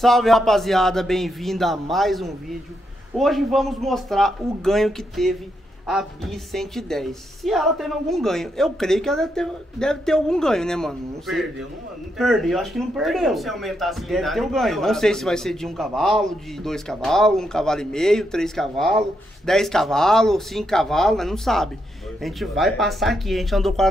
Salve rapaziada, bem-vindo a mais um vídeo. Hoje vamos mostrar o ganho que teve a Bi 110. Se ela teve algum ganho, eu creio que ela deve ter, deve ter algum ganho, né, mano? Não sei. Perdeu, não, não Perdeu, acho que não perdeu. como você aumentar a Deve ter um ganho. Não sei se vai ser de um cavalo, de dois cavalos, um cavalo e meio, três cavalos, dez cavalos, cinco cavalos, mas não sabe. A gente vai passar aqui, a gente andou com ela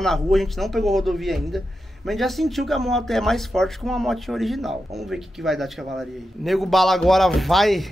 na rua, a gente não pegou rodovia ainda. Mas a gente já sentiu que a moto é mais forte que uma motinha original. Vamos ver o que, que vai dar de cavalaria aí. Nego Bala agora vai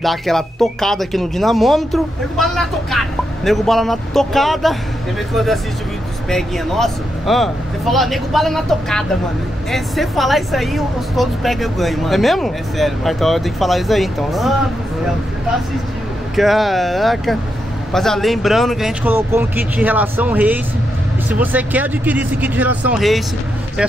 dar aquela tocada aqui no dinamômetro. Nego bala na tocada. Nego Bala na tocada. Tem vez que quando eu assisto o vídeo dos peguinha nosso, Ah, você fala, ó, nego bala na tocada, mano. É, se você falar isso aí, os todos pegam eu ganho, mano. É mesmo? É sério, ah, mano. então eu tenho que falar isso aí então. Mano do céu, você tá assistindo. Caraca. Rapaziada, lembrando que a gente colocou um kit de relação race. Se você quer adquirir esse kit de relação race, é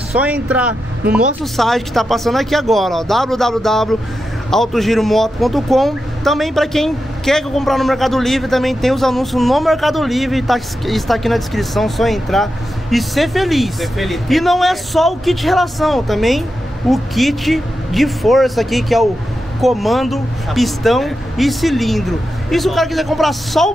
só entrar no nosso site que está passando aqui agora, ó, www.autogiromoto.com. Também para quem quer comprar no Mercado Livre, também tem os anúncios no Mercado Livre, tá, está aqui na descrição, só entrar e ser feliz. Ser feliz. E não é só o kit de relação, também o kit de força aqui, que é o comando, pistão e cilindro. E se o cara quiser comprar só o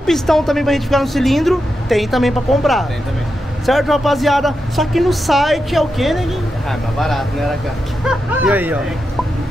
pistão também pra gente ficar no cilindro, tem também pra comprar. Tem também. Certo, rapaziada? Só que no site é o que, neguinho? Ah, mais barato, né, Aracá? E aí, ó.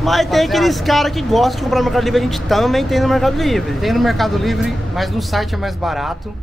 Mas tem Rapaziada. aqueles caras que gostam de comprar no Mercado Livre, a gente também tem no Mercado Livre. Tem no Mercado Livre, mas no site é mais barato.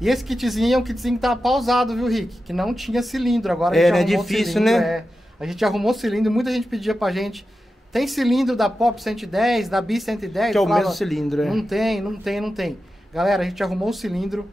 E esse kitzinho é um kitzinho que tá pausado, viu, Rick? Que não tinha cilindro. Agora a É, gente né? arrumou Difícil, cilindro, né? é. A gente arrumou cilindro, muita gente pedia pra gente. Tem cilindro da Pop 110, da Bi 110? Que é o Falava, mesmo cilindro, é. Não tem, não tem, não tem. Galera, a gente arrumou o cilindro.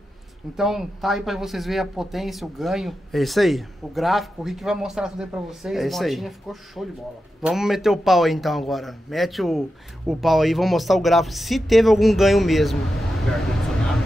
Então tá aí pra vocês verem a potência, o ganho, É isso aí. o gráfico. O Rick vai mostrar tudo aí pra vocês. É isso aí. Motinha ficou show de bola. Vamos meter o pau aí então agora. Mete o, o pau aí, vamos mostrar o gráfico, se teve algum ganho mesmo. Ar-condicionado.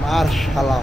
Marcha olha lá.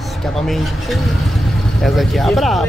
Esse acabamento. Essa aqui é a braba.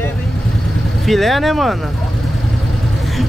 Filé, né, mano?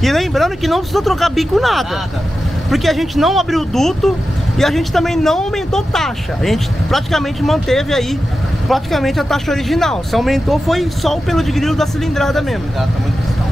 E lembrando que não precisou trocar bico nada. Nada. Porque a gente não abriu duto e a gente também não aumentou taxa. A gente praticamente manteve aí praticamente a taxa original. Se aumentou foi só o pelo de grilo da cilindrada mesmo. Tá, tá.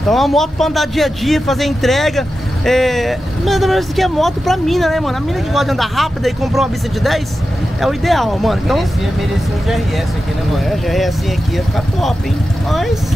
Então é uma moto pra andar dia a dia, fazer entrega. É... Mas na verdade isso aqui é moto pra mina, né, mano? A mina que gosta de andar rápida e comprou uma bista de 10 é o ideal, mano. Então. Merecia, merecia um GRS aqui, né, mano? É, já é assim aqui, ia ficar top, hein? Mas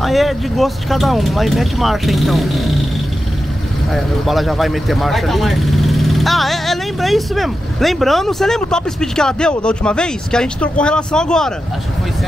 aí é de gosto de cada um. Mas mete marcha então. Aí, o bala já vai meter marcha Vai, ali. Camargo. Ah, é, é, lembra isso mesmo. Lembrando, você lembra o top speed que ela deu da última vez? Que a gente trocou relação agora. Acho que foi 100,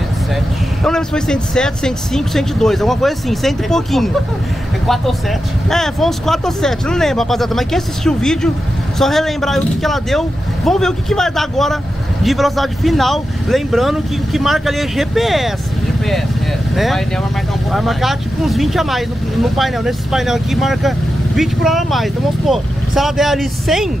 107. Eu não lembro se foi 107, 105, 102, alguma coisa assim, cento e pouquinho. É 4 ou 7. É, foi uns 4 ou 7, não lembro, rapaziada. Mas quem assistiu o vídeo, só relembrar aí o que, que ela deu. Vamos ver o que, que vai dar agora de velocidade final. Lembrando que o que marca ali é GPS. GPS, é. Né? O painel vai marcar um pouco Vai mais. marcar tipo uns 20 a mais no, no painel. Nesse painel aqui marca 20 por hora a mais. Então vamos supor, se ela der ali 100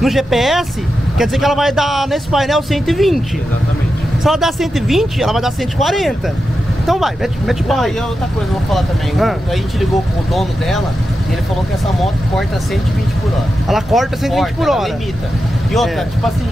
no GPS, quer dizer que ela vai dar nesse painel 120. Exatamente. Se ela dar 120, ela vai dar 140. Então vai, mete, mete o pau aí. e outra coisa, eu vou falar também. Ah. A gente ligou com o dono dela e ele falou que essa moto corta 120 por hora. Ela corta 120 Corta, por ela hora. limita. E outra, É. tipo assim,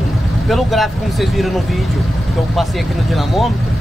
pelo gráfico como vocês viram no vídeo que eu passei aqui no dinamômetro,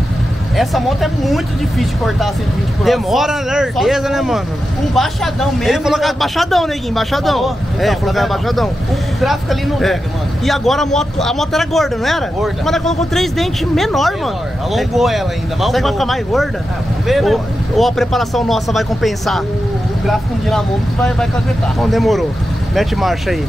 essa moto é muito difícil de cortar 120 por hora. Demora, Só- na certeza, né, mano? Um baixadão mesmo. Ele falou que era né? baixadão, neguinho, baixadão. Falou? é, Então, falou que tá era baixadão. O, o gráfico ali não É. nega, mano. E agora a moto, a moto era gorda, não era? Gorda. Mas ela colocou três dentes menor, Menor. mano. Alongou ela ainda, Será que vai ficar mais gorda? Ah, vamos ver, né? ou, ou a preparação nossa vai compensar? O, o gráfico no dinamômetro vai, vai casetar. Então demorou. Mete marcha aí.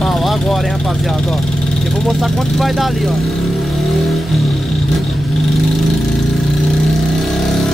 Ó, agora, hein, rapaziada, ó. Eu vou mostrar quanto vai dar ali, ó.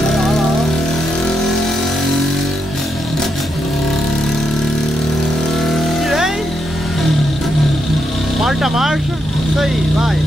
Olha lá, olha lá, ó. Tirei. Marcha, marcha. Isso aí, vai.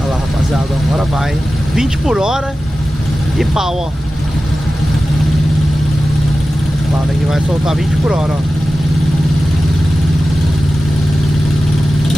Olha lá, rapaziada, agora vai. 20 por hora e pau, ó. Claro que vai soltar 20 por hora, ó.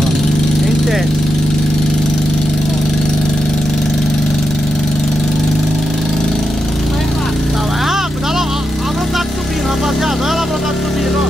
Ó, Quem teste? Tá, vai rápido, olha lá, ó, a velocidade subindo, rapaziada. Olha lá a velocidade subindo, ó.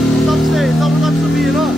Vou mostrar pra vocês, olha a velocidade subindo, ó.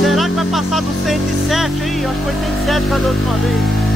Será que vai passar do 107 aí? Eu Acho que foi 107, cadê a última vez?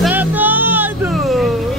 Cê é doido!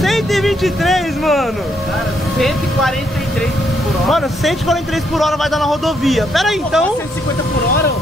123, mano! Cara, 143 por hora. Mano, 143 por hora vai dar na rodovia. Pera aí, então. 150 por hora.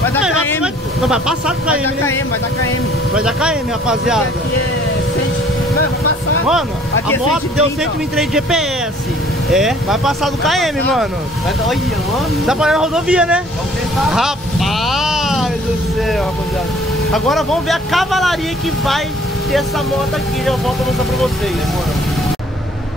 Vai dar É, vai, KM. vai- não, vai passar do Vai dar KM, né? KM, vai dar KM. Vai dar KM, rapaziada. Aqui é 100. Não, vou passar. Mano, Aqui a é moto deu 130, 123 de GPS. É, vai passar do KM, mano. Vai dar, olha, mano. Dá pra ir na rodovia, né? Vamos tentar. Rapaz do céu, rapaziada. Agora vamos ver a cavalaria que vai ter essa moto aqui. Eu volto a mostrar pra vocês.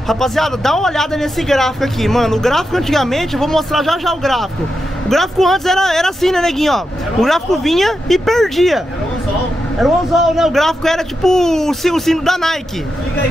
Rapaziada, dá uma olhada nesse gráfico aqui, mano. O gráfico antigamente, eu vou mostrar já já o gráfico. O gráfico antes era, era assim, né, neguinho? Ó. O gráfico vinha e perdia. Era um sol. Era o anzol, né? O gráfico era tipo o, o da Nike.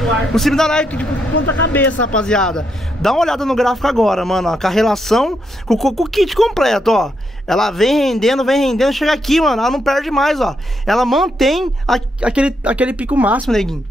O ar. O sino da Nike, tipo, ponta cabeça, rapaziada. Dá uma olhada no gráfico agora, mano, ó, com a relação, com, com- com o kit completo, ó. Ela vem rendendo, vem rendendo, chega aqui, mano, ela não perde mais, ó. Ela mantém a- aquele, aquele pico máximo, neguinho.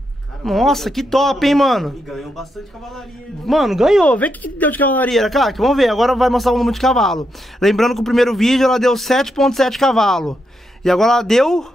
Nossa, que top, hein, mano. E ganhou bastante cavalaria. Mano, ganhou. Vê o que deu de cavalaria, era, craque. Vamos ver. Agora vai mostrar o número de cavalo. Lembrando que o primeiro vídeo ela deu 7.7 cavalo. E agora ela deu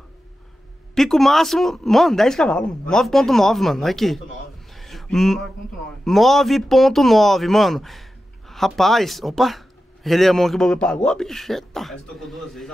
pico máximo, mano, 10 cavalos. 9.9, mano. Olha aqui. 9.9. 9.9, mano. Rapaz, opa. Relei a mão que o bagulho pagou, bicho. Eita.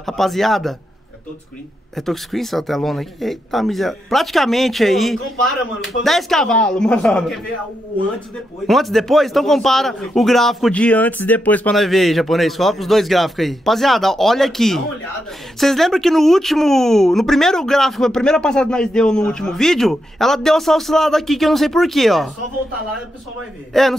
Rapaziada, É todo screen. É touchscreen essa telona aqui. Eita, miséria. Praticamente aí. Pô, compara, mano. o povo- 10 cavalos, mano. Quer ver o antes e depois. Antes e depois? Então compara o gráfico de antes e depois pra nós ver, japonês. Coloca os dois gráficos aí. Rapaziada, olha aqui. Dá uma olhada, velho. Vocês lembram que no último. No primeiro gráfico, a primeira passada que nós deu no último vídeo, ela deu essa oscilada aqui que eu não sei porquê, ó. É só voltar lá e o pessoal vai ver. É, não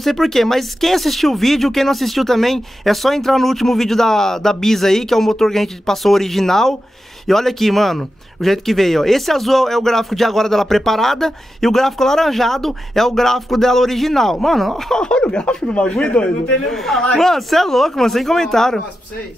sei porquê, mas quem assistiu o vídeo, quem não assistiu também, é só entrar no último vídeo da, da Bisa aí, que é o motor que a gente passou original. E olha aqui, mano, o jeito que veio, ó. Esse azul é o gráfico de agora dela preparada, e o gráfico laranjado é o gráfico dela original. Mano, olha o gráfico do bagulho, Não doido. tem nem o que falar. Mano, você é louco, mano, sem comentário.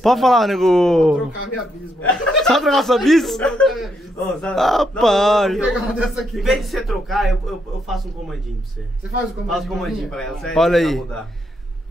Pode falar, nego. Trocar minha bis, mano. Só trocar sua bis? Trocar minha bis. Ô, sabe? Rapaz. Vou aqui. Em vez de você trocar, eu, eu, eu faço um comandinho pra você. Você faz o comandinho? Faço um comandinho pra ela. você Olha aí. mudar.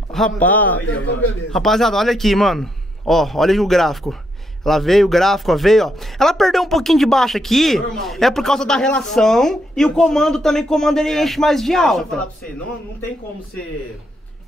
Rapaz. Então, beleza. Rapaziada, olha aqui, mano. Ó, olha aí o gráfico. Ela veio, o gráfico, ó, veio, ó. Ela perdeu um pouquinho de baixo aqui, é por causa da relação e o comando também, comando ele enche mais de Deixa eu falar pra alta. você, não, não tem como você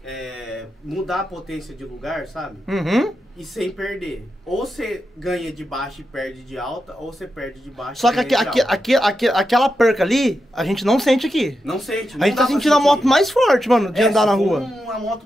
é, mudar a potência de lugar, sabe? Uhum. E sem perder. Ou você ganha de baixo e perde de alta, ou você perde de baixo Só e que aqui, aqui, alta. aqui, aqui- aquela perca ali, a gente não sente aqui. Não sente. A não gente dá tá sentindo a moto mais forte, mano, de É, andar na rua. Uma moto.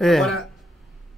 É. Agora,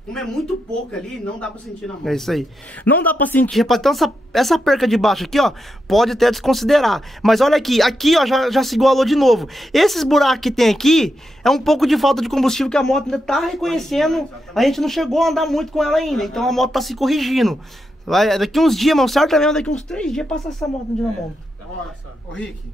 como é muito pouco ali, não dá pra sentir na moto. É isso aí. Não dá pra sentir, rapaz. Então essa, essa perca de baixo aqui, ó, pode até desconsiderar. Mas olha aqui, aqui, ó, já, já se igualou de novo. Esses buracos que tem aqui é um pouco de falta de combustível que a moto ainda tá reconhecendo. A gente não chegou a andar muito com ela ainda, então a moto tá se corrigindo. Vai, daqui uns dias, mano, certo mesmo, daqui uns três dias passa essa moto no dinamômetro. Nossa. Ô, Rick,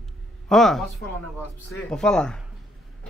Ah, posso falar um negócio pra você? pode falar.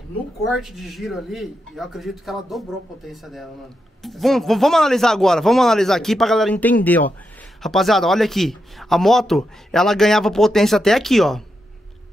No corte de giro ali, eu acredito que ela dobrou a potência dela, mano. Vamos, vamos analisar agora, vamos analisar aqui pra galera entender, ó. Rapaziada, olha aqui. A moto, ela ganhava potência até aqui, ó.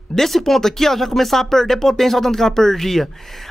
Desse ponto aqui, ó, já começava a perder potência, olha o tanto que ela perdia.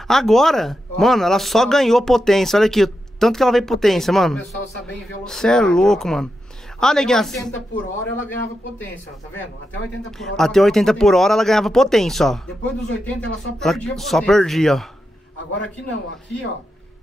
Agora, mano, ela só ganhou potência, olha aqui, tanto que ela veio potência, O mano. pessoal em. Você é louco, ó. mano. Ah, neguinha, Até 80 por hora ela ganhava potência, ó, tá vendo? Até 80 por hora. ela até ganhava 80 por potência. hora ela ganhava potência, ó. Depois dos 80 ela só Ela perdia potência. só perdia, ó. Agora aqui não, aqui ó,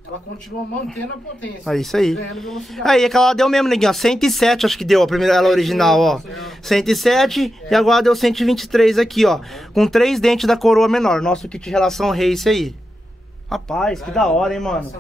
ela continua mantendo a potência. É isso aí. Aí, aquela deu mesmo, neguinho, ó. 107 acho que deu, a primeira, ela original, ó. 107 e agora deu 123 aqui, ó. Com três dentes da coroa menor. Nosso kit de relação race aí. Rapaz, que da hora, hein, mano.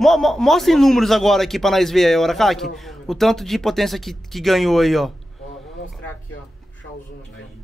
Mo mo mostra em números agora aqui pra nós ver aí, Oracaki. O tanto de potência que, que ganhou aí, ó. Ó, vou mostrar aqui, ó. Puxar o zoom aqui.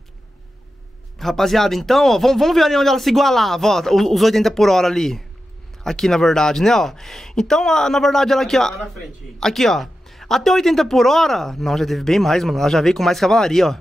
Rapaziada, então, ó, vamos, vamos ver onde ela se igualava, ó. Os 80 por hora ali. Aqui, na verdade, né, ó. Então, a- na verdade, ela aqui, ó. Aqui, ó. Até 80 por hora. Não, já teve bem mais, mano. Ela já veio com mais cavalaria, ó.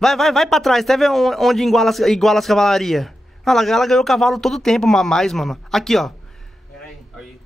Vai, vai, vai pra trás. Até ver on- onde iguala as, iguala as cavalaria. Ah, Ela, ela ganhou cavalo todo o tempo, ma- mais, mano. Aqui, ó. Pera aí. Aí.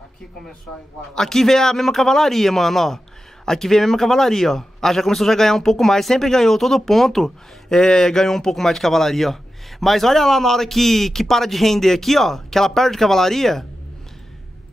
Aqui aqui começou a igualar. Aqui veio a mesma cavalaria, mano, ó. Aqui veio a mesma cavalaria, ó. Ah, já começou a ganhar um pouco mais. Sempre ganhou todo ponto. é, ganhou um pouco mais de cavalaria, ó. Mas olha lá na hora que, que para de render aqui, ó. Que ela perde cavalaria.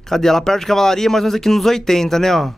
Cadê? Ela perde cavalaria mais ou menos aqui nos 80, né, ó.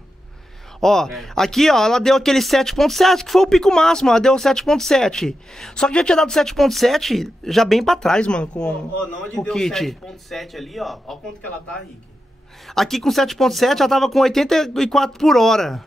Ó, aqui, ó, ela deu aquele 7.7, que foi o pico máximo, ela deu 7.7. Só que já tinha dado 7.7 já bem pra trás, mano, com Ó, ó, na onde o deu kit. 7.7 ali, ó. Ó quanto que ela tá, Rick. Aqui com 7.7 ela tava com 84 por hora.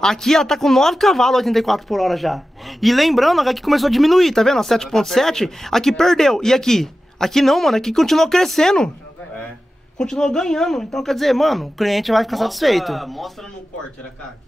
Aqui ela tá com 9 cavalos, 84 por hora já. E lembrando, aqui começou a diminuir, tá vendo? ó, 7.7, aqui perdeu. E aqui? Aqui não, mano, aqui continuou crescendo. É. Continuou ganhando. Então quer dizer, mano, o cliente vai ficar satisfeito. Mostra no corte, era cara.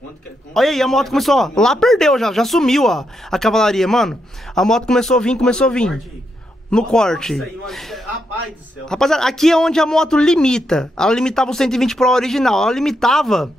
Que, quanto Olha aí, a moto começou, ó. Lá perdeu já, já sumiu, ó. A cavalaria, mano. A moto começou a vir, começou a vir. No Nossa, corte. Aí, é- Rapaz. Rapaziada, aqui é onde a moto limita. Ela limitava o 120 pro original. Ela limitava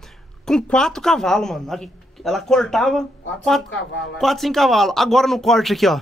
com 4 cavalos, mano. Ela cortava 4, 4, cavalos. né? 4, 5 cavalos. Agora no corte aqui, ó.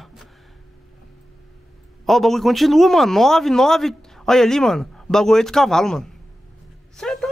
Ó, o bagulho continua, mano. 9, 9. Olha ali, mano. O bagulho é 8 cavalos, mano. Você tá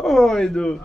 doido.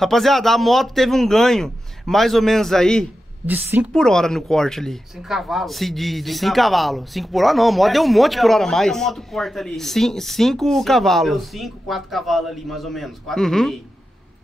Rapaziada, a moto teve um ganho mais ou menos aí de 5 por hora no corte ali. 5 cavalos. De, de Cinco 5 cavalos. 5 por hora não, a moto deu um monte por hora mais. A moto corta ali. 5 Cinco- cavalos. Deu 5, 4 cavalos ali, mais ou menos. 4 Uhum. e meio.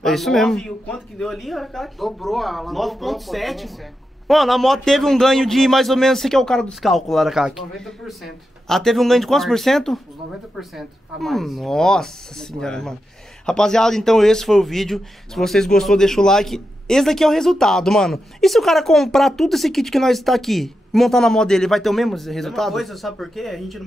É isso Nove, mesmo. o Quanto que deu ali? Olha, cara. Dobrou, 9.7, a potência. Mano, a moto teve um ganho de mais ou menos. Você que é o cara dos cálculos lá da CAC. 90%. Ela teve um ganho de quantos por cento? Uns 90% a mais. Hum, nossa senhora, mano. Rapaziada, então esse foi o vídeo. Se vocês gostou, deixa o like. Esse daqui é o resultado, mano. E se o cara comprar tudo esse kit que nós está aqui, montar na moto dele, vai ter o mesmo resultado? coisa, sabe por quê? A gente não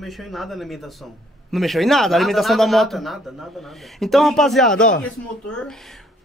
mexeu em nada na alimentação. Não mexeu em nada, a alimentação nada, da moto. Nada, nada, nada, nada. Então, Hoje rapaziada, ó. esse motor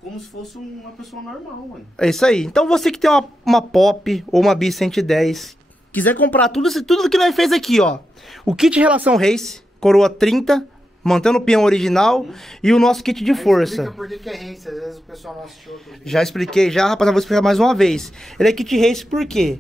como se fosse uma pessoa normal, mano. É isso aí. Então você que tem uma, uma Pop ou uma Bi 110, quiser comprar tudo, isso- tudo que nós fez aqui, ó. O kit relação race, coroa 30, mantendo o peão original e o nosso kit de força. Explica por que que é race, às vezes o pessoal não assistiu outro vídeo. Já expliquei já, rapaziada, vou explicar mais uma vez. Ele é kit race por quê?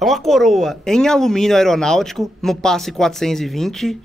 É uma coroa em alumínio aeronáutico no passe 420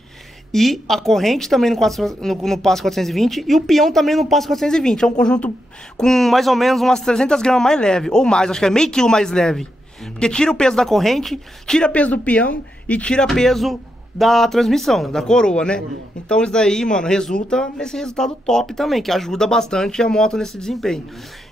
e a corrente também no, 4 no, no passe 420 e o peão também no passe 420. É um conjunto com mais ou menos umas 300 gramas mais leve, ou mais, acho que é meio quilo mais leve. Porque tira o peso da corrente, tira peso do peão e tira peso da transmissão, da coroa, né? Então isso daí, mano, resulta nesse resultado top também, que ajuda bastante a moto nesse desempenho.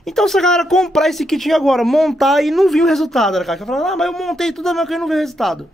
Então se a galera comprar esse kit agora, montar e não viu o resultado, né, cara? Que fala, ah, mas eu montei tudo, mas eu não vi o resultado.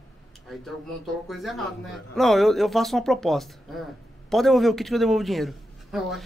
Aí então montou a coisa errada, né? Não, eu, eu faço uma proposta. É. Pode devolver o kit que eu devolvo o dinheiro.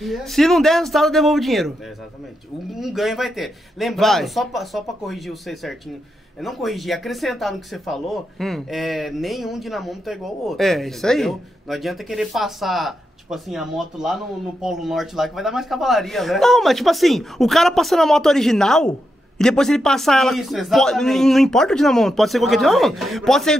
É... Se não der resultado, eu devolvo o dinheiro. É, exatamente. Um, um ganho vai ter. Lembrando, Vai. só pra, só pra corrigir você certinho, é não corrigir, acrescentar no que você falou, Hum. é, nenhum dinamômetro é igual ao outro. É, isso aí. Não adianta querer passar, tipo assim, a moto lá no, no Polo Norte lá, que vai dar mais cavalaria, né? Não, mas tipo assim, o cara passando a moto original e depois ele passar ela. Isso, exatamente. não importa o dinamoto, pode ser qualquer Ah, dinamoto. é, Pode ser o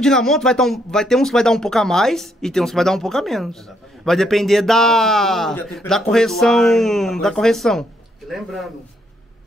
dinamoto, vai, um- vai ter uns que vai dar um pouco a mais e tem uns que vai dar um pouco a menos. Exatamente. Vai depender da, da correção. ar, Da correção. E lembrando,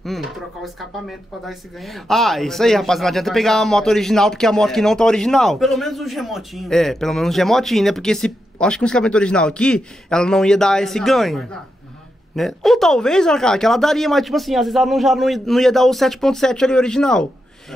Hum. trocar o escapamento pra dar esse ganho. Ah, isso aí, rapaz. Não adianta pegar uma moto original porque a moto que não tá original. Pelo menos um gemotinho. É, pelo menos de motinho, né? Porque esse. Acho que o escapamento original aqui, ela não ia dar esse ganho. Né? Ou talvez, ela, cara, que ela daria, mas tipo assim, às vezes ela não, já não ia, não ia dar o 7.7 ali original.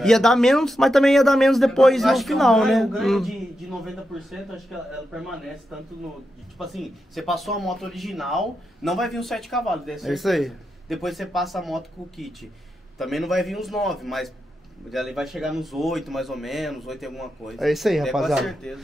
Ia dar menos, mas também ia dar menos depois no acho que final, o ganho, né? O ganho Hum. de, de 90%, acho que ela, ela permanece tanto no. Tipo assim, você passou a moto original, não vai vir uns 7 cavalos, desse É isso aí. Depois você passa a moto com o kit. Também não vai vir uns 9, mas ali vai chegar nos 8, mais ou menos, 8 e alguma coisa. É isso aí, É, com rapaziada. certeza.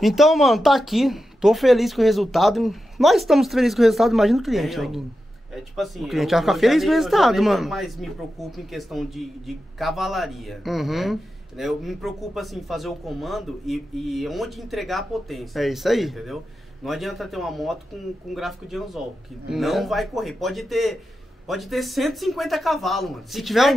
Então, mano, tá aqui. Tô feliz com o resultado. Nós estamos felizes com o resultado, imagina o cliente, É, eu- Neguinho. É tipo assim. O cliente eu- vai ficar eu feliz com o eu resultado, nem mano. mais me preocupo em questão de, de cavalaria. Uhum. né? Eu me preocupo assim, fazer o comando e, e onde entregar a potência. É isso aí. Entendeu? Não adianta ter uma moto com, com gráfico de anzol, que Não. não vai correr. Pode ter, pode ter 150 cavalos, mano. Se tiver um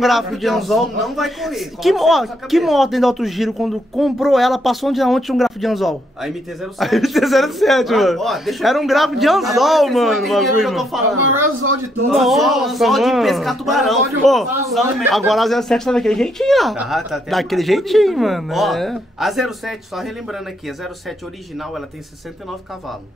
gráfico de anzol- não vai correr. Que, ó, que moto dentro do Alto Giro, quando comprou ela, passou onde ontem um gráfico de anzol? A MT-07. A MT-07, mano. Ó, deixa eu- Era um gráfico de anzol, mano, o o bagulho, eu tô falando. maior de todos. Nossa, Anzol, anzol mano. de pescar tubarão. Anzol. Pô, Anzol agora a 07 tá daquele jeitinho, ó. Tá, tá Daquele bonito. jeitinho, mano. Ó, é. a 07, só relembrando aqui, a 07 original, ela tem 69 cavalos.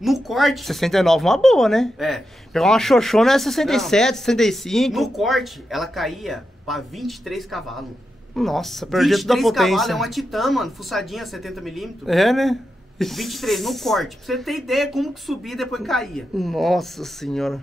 No corte. 69 uma boa, né? É. Pegar uma xoxona é 67, 65. No corte, ela caía pra 23 cavalos. Nossa, perdi toda a 23 potência. cavalos é uma Titan, mano. Fuçadinha 70mm. É, né? 23 no corte. Pra você ter ideia como que subia e depois caía. Nossa senhora.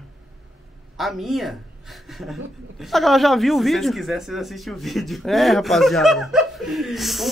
A minha. A galera já viu o se vídeo? vocês quiserem, vocês assistem o vídeo. É, rapaziada.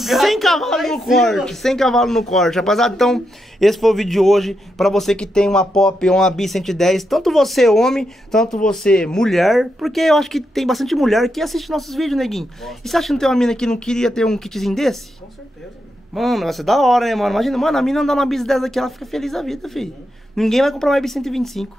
Gato 100 cavalos lá no corte, 100 cavalos no corte. Rapaziada, então, esse foi o vídeo de hoje. Pra você que tem uma Pop ou uma Bi 110, tanto você homem, tanto você mulher, porque eu acho que tem bastante mulher que assiste nossos vídeos, neguinho. E você acha que não tem uma mina que não queria ter um kitzinho desse? Com certeza. Mano, vai ser da hora, né, mano? Imagina, mano, a mina andar numa bis 10 aqui, ela fica feliz da vida, filho. Ninguém vai comprar uma bis 125.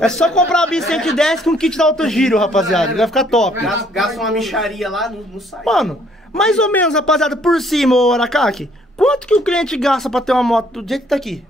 É só comprar uma bis 110 com kit da autogiro, rapaziada. que Vai ficar top. Gasta, uma micharia lá no, no site. Mano, mais ou menos, rapaziada, por cima, ô Aracaki, quanto que o cliente gasta pra ter uma moto do jeito que tá aqui?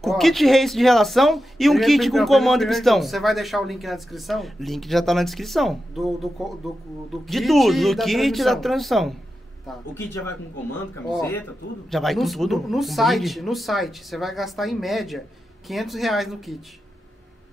Com Ó. kit race de relação e um kit com comando e pistão. Você vai deixar o link na descrição Link já tá na descrição. do, do, do, do De kit tudo, e do da kit da transmissão. transição. Tá. O kit já vai com comando, camiseta, tudo? Já vai no, com tudo. No, no com site, brinde. no site, você vai gastar em média 500 reais no kit.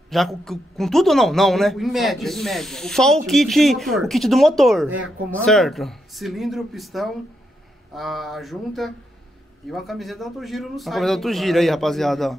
Já com, com- tudo ou não? Não, né? Em média, em média. Só o kit, o kit do motor. É, comando, Certo. cilindro, pistão, a junta e uma camiseta de autogiro no Uma site. camisa hein? do giro aí, rapaziada, ó.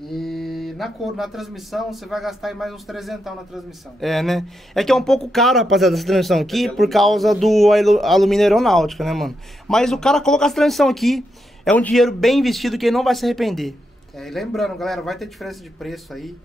E na cor, na transmissão, você vai gastar aí mais uns 300 na transmissão. É, né? É que é um pouco caro, rapaziada, essa transmissão aqui, por causa do alu- alumínio aeronáutica, né, mano? Mas o cara colocar essa transmissão aqui é um dinheiro bem investido que ele não vai se arrepender. É, e lembrando, galera, vai ter diferença de preço aí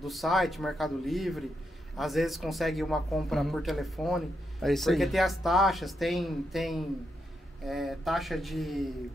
do site, Mercado Livre. Às vezes consegue uma compra Uhum. por telefone. É isso porque aí. tem as taxas, tem, tem é, taxa de,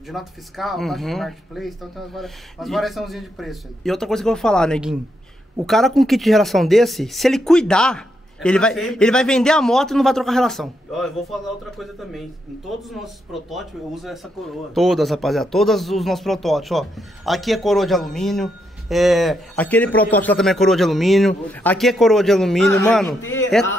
de nota fiscal, taxa de Uhum. marketplace, então tem umas, varia umas variaçãozinhas de preço aí. E outra coisa que eu vou falar, neguinho. O cara com kit de relação desse, se ele cuidar, É ele, vai, sempre. ele vai vender a moto e não vai trocar relação. Ó, eu vou falar outra coisa também. Em todos os nossos protótipos eu uso essa coroa. Todas, rapaziada. Todos os nossos protótipos, ó. Aqui é coroa de alumínio. É, aquele protótipo lá também é coroa de alumínio. Aqui é coroa de alumínio, Ah, mano. MT, é a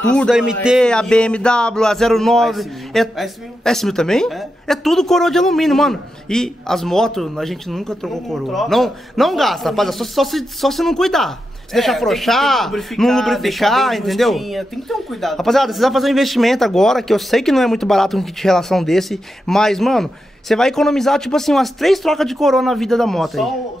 tudo, a MT, a S1000, BMW, a 09. S1000. É, S1000. S1000 também? É. É tudo coroa de alumínio, mano. E as motos, a gente nunca trocou Não coroa. troca. Não, não Não gasta, rapaziada. Só, só, se, só se não cuidar. Se deixar É, tem que- tem que afrouxar, lubrificar, não lubrificar, entendeu? Tem que ter um cuidado. Rapaziada, vocês vão fazer um investimento agora, que eu sei que não é muito barato um kit de relação desse, mas, mano, você vai economizar, tipo assim, umas três trocas de coroa na vida da moto aí. Só, o-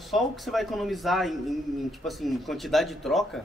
só o que você vai economizar em, em- em, tipo assim, quantidade de troca.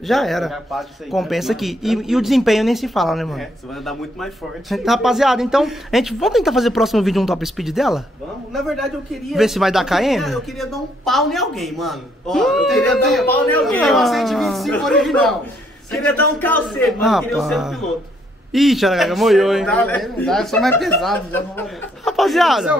Já era. aí, Compensa aqui. E, e o desempenho nem se fala, né, mano? É, você vai andar muito mais forte. Rapaziada, então, a gente, vamos tentar fazer o próximo vídeo um top speed dela? Vamos. Na verdade, eu queria. Vê se vai dar KM? Eu queria dar um pau em alguém, mano. Ó, eu queria dar um pau em alguém. Mano. 125 original. Queria dar um calceiro, mano. Queria ser o piloto. Ih, Xaragaga, moiou, hein? Não dá, não dá, eu sou mais pesado, já não. Rapaziada,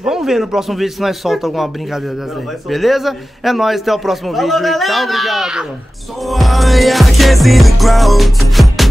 vamos ver no próximo vídeo se nós solta alguma brincadeira dessa aí. Beleza? É nóis, até o próximo vídeo. Tchau, obrigado. So I can't see the ground.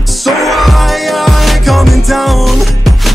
So I coming down.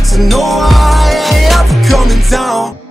So no, I coming down.